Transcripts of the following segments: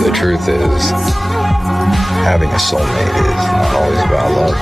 The truth is, having a soulmate is not always about love.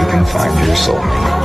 You can find your soulmate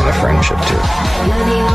in a friendship too.